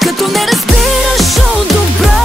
Като не разбираш от добро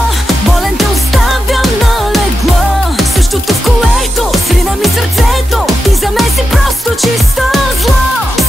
Болен те оставям на легло. Същото в колето Срина ми сърцето Ти за мен си просто чисто зло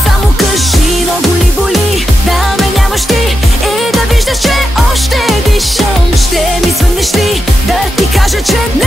Само кажи много ли боли? Да ме нямаш ти. И да виждаш, че още дишам Ще ми звъннеш ли? Да ти кажа, че не